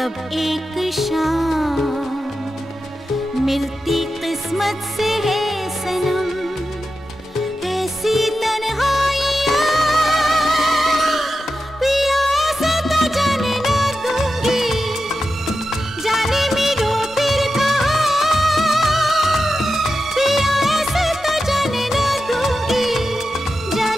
तब एक शाम मिलती किस्मत से है सना।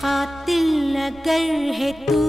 कातिल अगर है तू।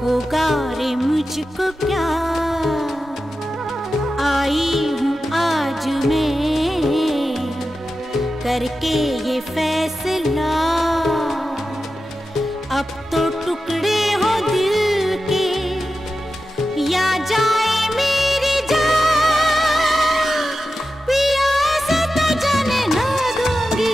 होगा रे मुझको क्या? आई हूँ आज मैं। करके ये फैसला। अब तो टुकड़े हो दिल के। या जाए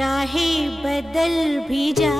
चाहे बदल भी जा,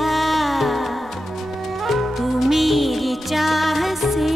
तू मेरी चाह से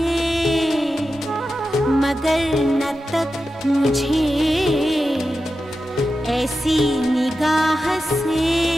मगर न तक मुझे ऐसी निगाह से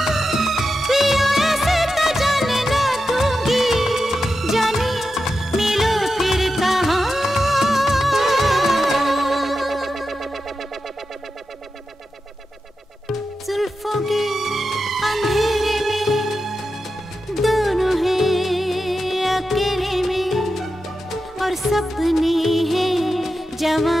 सपने हैं जवान